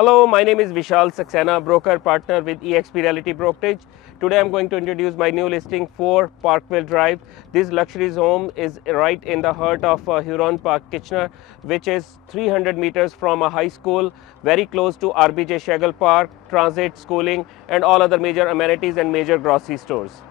Hello, my name is Vishal Saxena, broker partner with eXp Realty Brokerage. Today I'm going to introduce my new listing for Parkvale Drive. This luxurious home is right in the heart of uh, Huron Park, Kitchener, which is 300 meters from a high school, very close to RBJ Schlegel Park, transit, schooling, and all other major amenities and major grocery stores.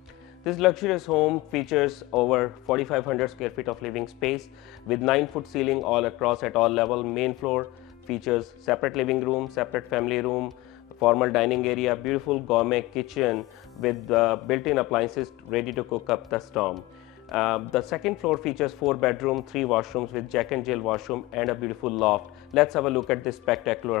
This luxurious home features over 4500 square feet of living space with 9 foot ceiling all across at all level. Main floor features separate living room, separate family room, formal dining area, beautiful gourmet kitchen with uh, built-in appliances ready to cook up the storm. Uh, the second floor features four bedroom, three washrooms with Jack and Jill washroom and a beautiful loft. Let's have a look at this spectacular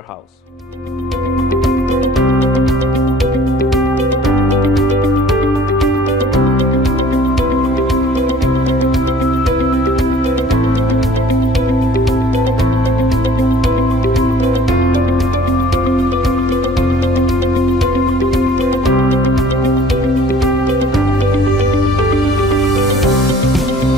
house.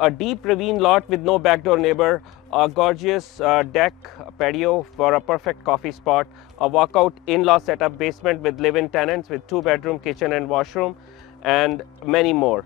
A deep ravine lot with no backdoor neighbor, a gorgeous uh, deck patio for a perfect coffee spot, a walkout in-law setup basement with live-in tenants with two bedroom, kitchen and washroom, and many more.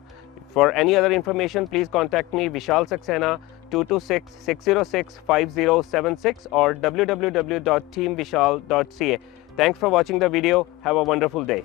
For any other information, please contact me, Vishal Saxena, 226 606 5076 or www.teamvishal.ca. Thanks for watching the video. Have a wonderful day.